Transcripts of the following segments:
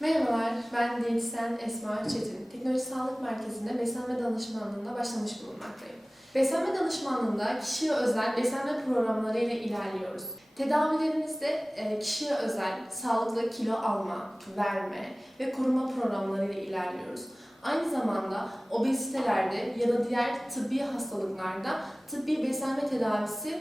Merhabalar, ben diyetisyen Esma Çetin. Teknoloji Sağlık Merkezi'nde beslenme danışmanlığına başlamış bulunmaktayım. Beslenme danışmanlığında kişiye özel beslenme programları ile ilerliyoruz. Tedavilerimizde e, kişiye özel sağlıklı kilo alma, verme ve koruma programları ile ilerliyoruz. Aynı zamanda obezitelerde ya da diğer tıbbi hastalıklarda tıbbi beslenme tedavisi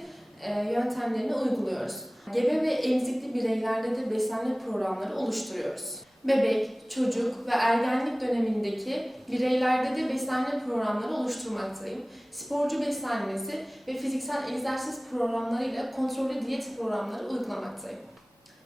e, yöntemlerini uyguluyoruz. Gebe ve emzikli bireylerde de beslenme programları oluşturuyoruz. Bebek, çocuk ve ergenlik dönemindeki bireylerde de beslenme programları oluşturmaktayım. Sporcu beslenmesi ve fiziksel egzersiz programlarıyla kontrollü diyet programları uygulamaktayım.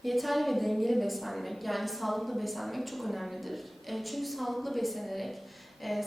Yeterli ve dengeli beslenmek yani sağlıklı beslenmek çok önemlidir. E, Çünkü sağlıklı beslenerek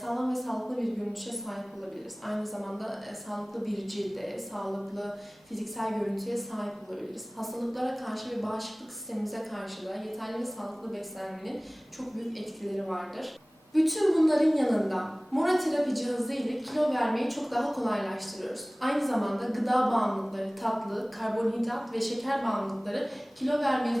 sağlam ve sağlıklı bir görünüşe sahip olabiliriz. Aynı zamanda e, sağlıklı bir cilde, sağlıklı fiziksel görüntüye sahip olabiliriz. Hastalıklara karşı ve bağışıklık sistemimize karşı da yeterli ve sağlıklı beslenmenin çok büyük etkileri vardır. Bütün bunların yanında mora terapi cihazı ile kilo vermeyi çok daha kolaylaştırıyoruz. Aynı zamanda gıda bağımlılıkları, tatlı, karbonhidrat ve şeker bağımlılıkları kilo vermeyi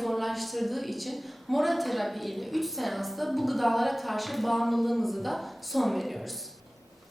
zorlaştırdığı için mora terapi ile 3 seansta bu gıdalara karşı bağımlılığımızı da son veriyoruz.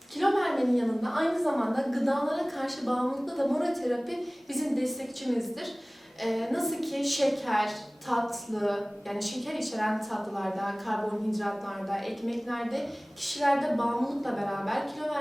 Kilo vermenin yanında aynı zamanda gıdalara karşı bağımlılıkta da mora terapi bizim destekçimizdir. Ee, nasıl ki şeker, tatlı, yani şeker içeren tatlılarda, karbonhidratlarda, ekmeklerde kişilerde bağımlılıkla beraber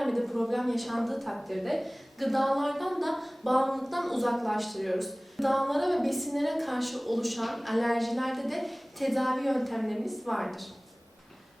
vermede problem yaşandığı takdirde gıdalardan da bağımlılıktan uzaklaştırıyoruz. Gıdalara ve besinlere karşı oluşan alerjilerde de tedavi yöntemlerimiz vardır.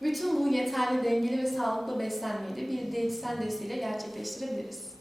Bütün bu yeterli, dengeli ve sağlıklı beslenmeyi de bir diyetisyen desteğiyle gerçekleştirebiliriz.